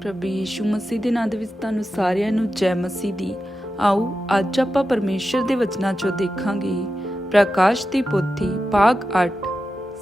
ਪ੍ਰਭੂ ਯੀਸ਼ੂ ਮਸੀਹ ਦੇ ਨਾਂ ਦੇ ਵਿੱਚ ਤੁਹਾਨੂੰ ਸਾਰਿਆਂ ਨੂੰ ਜੈ ਮਸੀਹ ਦੀ। ਆਓ, ਅੱਜ ਆਪਾਂ ਪਰਮੇਸ਼ਰ ਦੇ ਵਚਨਾਂ ਚੋਂ ਦੇਖਾਂਗੇ। ਪ੍ਰਕਾਸ਼ ਦੀ ਪੋਥੀ, ਭਾਗ 8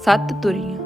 ਸੱਤ ਤੁਰੀਆਂ।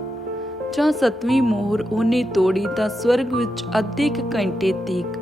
ਜਾਂ ਸਤਵੀਂ ਮੋਹਰ ਉਹਨੇ ਤੋੜੀ ਤਾਂ ਸਵਰਗ ਵਿੱਚ ਅੱਧੇ ਕੁ ਘੰਟੇ ਤੀਕ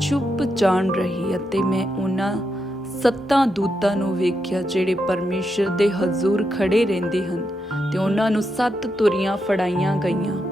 ਚੁੱਪ ਜਾਣ ਰਹੀ ਅਤੇ ਮੈਂ ਉਹਨਾਂ ਸੱਤਾਂ ਦੂਤਾਂ ਨੂੰ ਵੇਖਿਆ ਜਿਹੜੇ ਪਰਮੇਸ਼ਰ ਦੇ ਹਜ਼ੂਰ ਖੜੇ ਰਹਿੰਦੇ ਹਨ ਤੇ ਉਹਨਾਂ ਨੂੰ ਸੱਤ ਤੁਰੀਆਂ ਫੜਾਈਆਂ ਗਈਆਂ।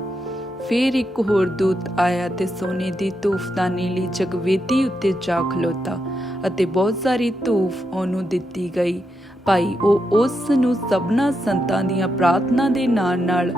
ਫਿਰ ਇੱਕ ਹੋਰ ਦੂਤ ਆਇਆ ਤੇ ਸੋਨੇ ਦੀ ਧੂਫਦਾਨੀ ਲਈ ਜਗਵੇਦੀ ਉੱਤੇ ਜਾ ਖਲੋਤਾ ਅਤੇ ਬਹੁਤ ਸਾਰੀ ਧੂਫ ਉਹਨੂੰ ਦਿੱਤੀ ਗਈ। ਭਾਈ, ਉਹ ਉਸ ਨੂੰ ਸਭਨਾ ਸੰਤਾਂ ਦੀਆਂ ਪ੍ਰਾਰਥਨਾ ਦੇ ਨਾਲ ਨਾਲ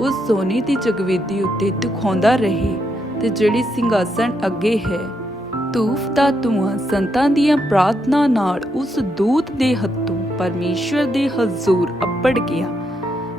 ਉਸ ਸੋਨੇ ਦੀ ਜਗਵੇਦੀ ਉੱਤੇ ਦਿਖਾਉਂਦਾ ਰਹੇ ਤੇ ਜਿਹੜੀ ਸਿੰਘਾਸਣ ਅੱਗੇ ਹੈ, ਧੂਫ ਦਾ ਧੂਆਂ ਸੰਤਾਂ ਦੀਆਂ ਪ੍ਰਾਰਥਨਾ ਨਾਲ ਉਸ ਦੂਤ ਦੇ ਹੱਥੋਂ ਪਰਮੇਸ਼ਵਰ ਦੇ ਹਜ਼ੂਰ ਅੱਪੜ ਗਿਆ।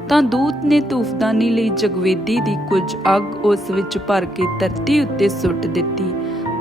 ਤਾਂ ਦੂਤ ਨੇ ਧੂਫਦਾਨੀ ਲਈ ਜਗਵੇਦੀ ਦੀ ਕੁਝ ਅੱਗ ਉਸ ਵਿੱਚ ਭਰ ਕੇ ਧਰਤੀ ਉੱਤੇ ਸੁੱਟ ਦਿੱਤੀ।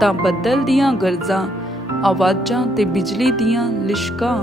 ਤਾਂ ਬੱਦਲ ਦੀਆਂ ਗਰਜਾਂ, ਆਵਾਜ਼ਾਂ ਤੇ ਬਿਜਲੀ ਦੀਆਂ ਲਿਸ਼ਕਾਂ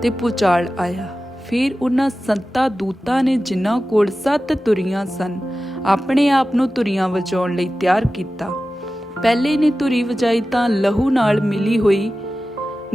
ਤੇ ਪੁਚਾਲ ਆਇਆ। ਫਿਰ ਉਹਨਾਂ ਸੰਤਾ ਦੂਤਾਂ ਨੇ ਜਿਨ੍ਹਾਂ ਕੋਲ ਸੱਤ ਤੁਰੀਆਂ ਸਨ, ਆਪਣੇ ਆਪ ਨੂੰ ਤੁਰੀਆਂ ਵਜਾਉਣ ਲਈ ਤਿਆਰ ਕੀਤਾ। ਪਹਿਲੇ ਨੇ ਤੁਰੀ ਵਜਾਈ ਤਾਂ ਲਹੂ ਨਾਲ ਮਿਲੀ ਹੋਈ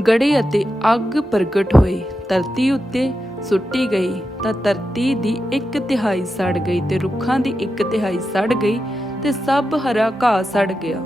ਗੜੇ ਅਤੇ ਅੱਗ ਪ੍ਰਗਟ ਹੋਏ ਧਰਤੀ ਉੱਤੇ ਸੁੱਟੀ ਗਈ ਤਾਂ ਧਰਤੀ ਦੀ ਇੱਕ ਤਿਹਾਈ ਸੜ ਗਈ ਤੇ ਰੁੱਖਾਂ ਦੀ ਇੱਕ ਤਿਹਾਈ ਸੜ ਗਈ ਤੇ ਸਭ ਹਰਾ ਘਾਹ ਸੜ ਗਿਆ।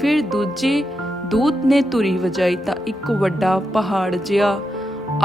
ਫਿਰ ਦੂਜੇ ਦੂਤ ਨੇ ਤੁਰੀ ਵਜਾਈ ਤਾਂ ਇੱਕ ਵੱਡਾ ਪਹਾੜ ਜਿਹਾ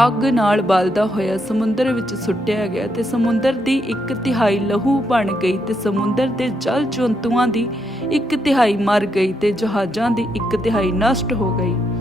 ਅੱਗ ਨਾਲ ਬਲਦਾ ਹੋਇਆ ਸਮੁੰਦਰ ਵਿੱਚ ਸੁੱਟਿਆ ਗਿਆ ਤੇ ਸਮੁੰਦਰ ਦੀ ਇੱਕ ਤਿਹਾਈ ਲਹੂ ਬਣ ਗਈ ਤੇ ਸਮੁੰਦਰ ਦੇ ਜਲ ਜੰਤੂਆਂ ਦੀ ਇੱਕ ਤਿਹਾਈ ਮਰ ਗਈ ਤੇ ਜਹਾਜ਼ਾਂ ਦੀ ਇੱਕ ਤਿਹਾਈ ਨਸ਼ਟ ਹੋ ਗਈ।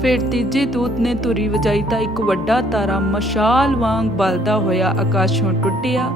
ਫਿਰ ਤੀਜੇ ਦੂਤ ਨੇ ਧੁਰੀ ਵਜਾਈ ਤਾਂ ਇੱਕ ਵੱਡਾ ਤਾਰਾ ਮਸ਼ਾਲ ਵਾਂਗ ਬਲਦਾ ਹੋਇਆ ਆਕਾਸ਼ੋਂ ਟੁੱਟਿਆ।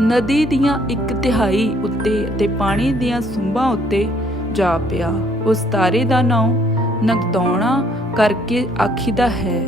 ਨਦੀ ਦੀਆਂ ਇੱਕ ਤਿਹਾਈ ਉੱਤੇ ਤੇ ਪਾਣੀ ਦੀਆਂ ਸੁੰਬਾਂ ਉੱਤੇ ਜਾ ਪਿਆ। ਉਸ ਤਾਰੇ ਦਾ ਨਾਮ ਨਗਦੌਣਾ ਕਰਕੇ ਆਖੀਦਾ ਹੈ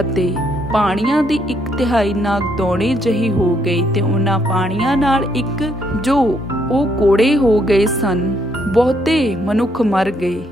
ਅਤੇ ਪਾਣੀਆਂ ਦੀ ਇੱਕ ਤਿਹਾਈ ਨਾਗਦੌਣੇ ਜਹੀ ਹੋ ਗਈ ਤੇ ਉਹਨਾਂ ਪਾਣੀਆਂ ਨਾਲ ਇੱਕ ਜੋ ਉਹ ਕੋੜੇ ਹੋ ਗਏ ਸਨ। ਬਹੁਤੇ ਮਨੁੱਖ ਮਰ ਗਏ।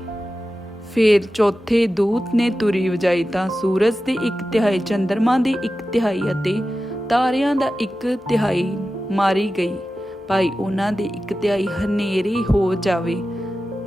ਫਿਰ ਚੌਥੇ ਦੂਤ ਨੇ ਤੁਰੀ ਵਜਾਈ ਤਾਂ ਸੂਰਜ ਦੀ ਇੱਕ ਤਿਹਾਈ ਚੰ드ਰਮਾ ਦੀ ਇੱਕ ਤਿਹਾਈ ਅਤੇ ਤਾਰਿਆਂ ਦਾ ਇੱਕ ਤਿਹਾਈ ਮਾਰੀ ਗਈ। ਭਾਈ ਉਹਨਾਂ ਦੀ ਇੱਕ ਤਿਹਾਈ ਹਨੇਰੀ ਹੋ ਜਾਵੇ,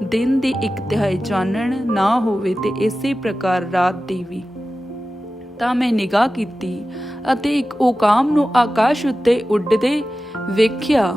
ਦਿਨ ਦੀ ਇੱਕ ਤਿਹਾਈ ਚਾਨਣ ਨਾ ਹੋਵੇ ਤੇ ਇਸੇ ਪ੍ਰਕਾਰ ਰਾਤ ਦੀ ਵੀ। ਤਾਂ ਮੈਂ ਨਿਗਾਹ ਕੀਤੀ ਅਤੇ ਇੱਕ ਓਕਾਮ ਨੂੰ ਆਕਾਸ਼ ਉੱਤੇ ਉੱਡਦੇ ਵੇਖਿਆ।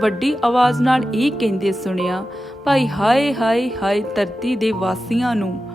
ਵੱਡੀ ਆਵਾਜ਼ ਨਾਲ ਇਹ ਕਹਿੰਦੇ ਸੁਣਿਆ ਭਾਈ ਹਾਏ ਹਾਏ ਹਾਏ ਧਰਤੀ ਦੇ ਵਾਸੀਆਂ ਨੂੰ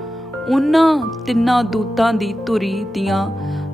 ਉਹਨਾਂ ਤਿੰਨਾਂ ਦੂਤਾਂ ਦੀ ਧੁਰੀ ਦੀਆਂ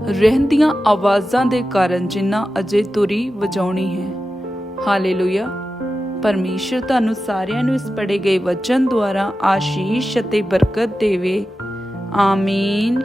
ਰਹਿੰਦੀਆਂ ਆਵਾਜ਼ਾਂ ਦੇ ਕਾਰਨ ਜਿਨ੍ਹਾਂ ਅਜੇ ਧੁਰੀ ਵਜਾਉਣੀ ਹੈ। ਹਾਲੇਲੂਇਆ। ਪਰਮੇਸ਼ਰ ਤੁਹਾਨੂੰ ਸਾਰਿਆਂ ਨੂੰ ਇਸ ਪੜੇ ਗਏ ਵਚਨ ਦੁਆਰਾ ਆਸ਼ੀਸ਼ ਅਤੇ ਬਰਕਤ ਦੇਵੇ। ਆਮੀਨ।